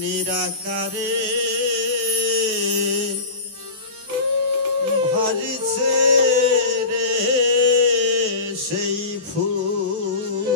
নিরাকারে ভারিছে রে সেই ফুল।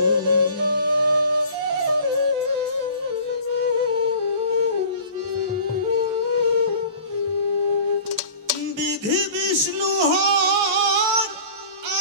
বিধি বিষ্ণু হর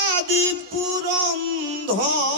আদি পুরন্ধর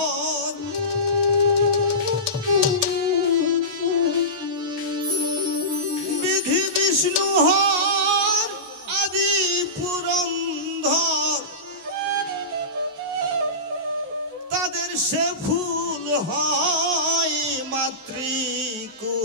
সে ফুল হয় মাতৃকু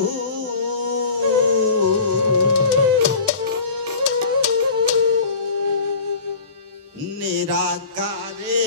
নিরাকারে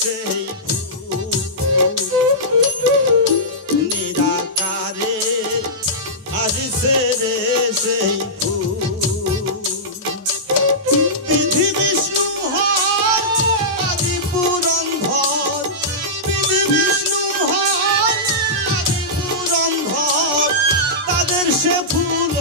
সেই ফুল নিরাকারে বাজছে রে সেই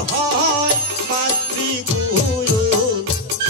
হয় মাতৃগুরু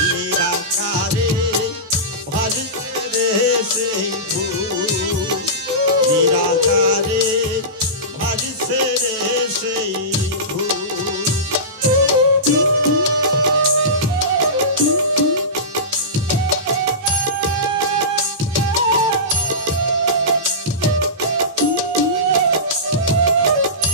নিরাকারে ভাজতে রে সেই ফুল নিরাকারে ভাজছে রে সেই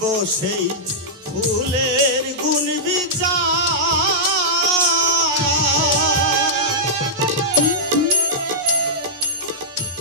বলিব সেই ফুলের গুণ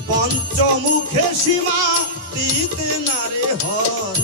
পঞ্চমুখে সীমা দিতে নারে হর।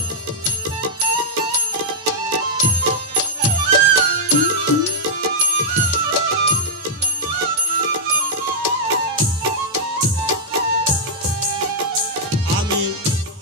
আমি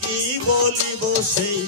কি বলিব সেই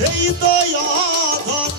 সেই দয়াধর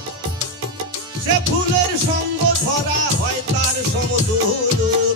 সে ফুলের সঙ্গ ধরা হয় তার সমদূর।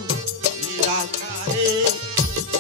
নিরাকারে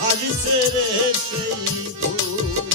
হারিছে রে সেই ফুল।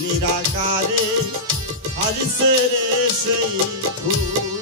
নিরাকারে হারিছে রে সেই ফুল।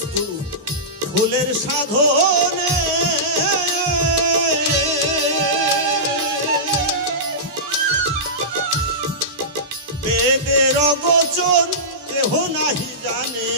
বস্তু ফুলের সাধনে। বেদের অগোচর কেহ নাহি জানে।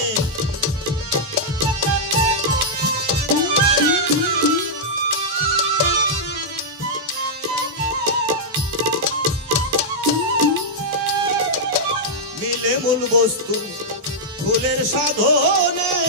মিলে মূল বস্তু ফুলের সাধনে।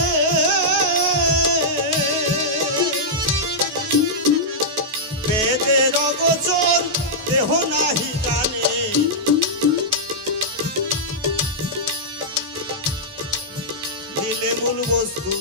বস্তু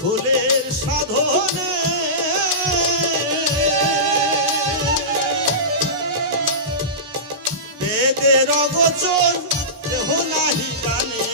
ফুলের সাধনে। বেদের অগোচর দেহ নাহি জানে।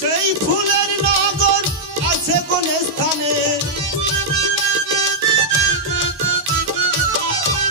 সেই ফুলের নগর আছে কোন স্থানে?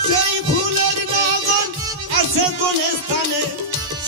সেই ফুলের নগর আছে কোন স্থানে?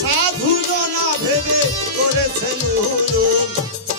সাধু জনা ভেবে করেছেন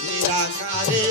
নিরাকারে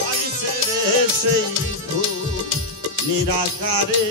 হারিসে সেই ভূত। নিরাকারে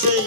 সেই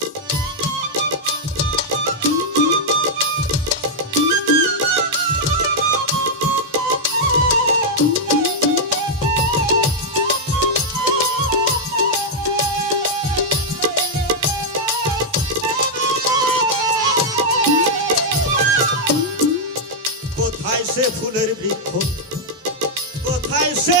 কোথায় সে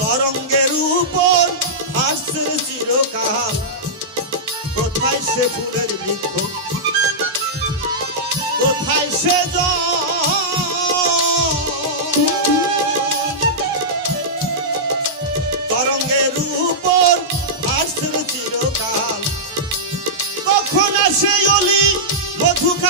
তরঙ্গের উপর ভাসছে চিরকাল কোথায় সে ফুলের বৃক্ষ? কোথায় সে তরঙ্গের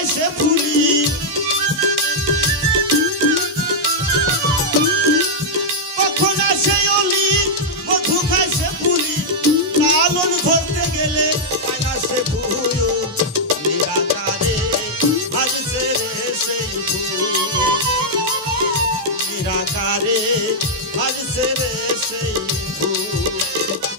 mas é polícia.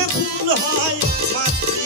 যে ফুল হয় মাতৃ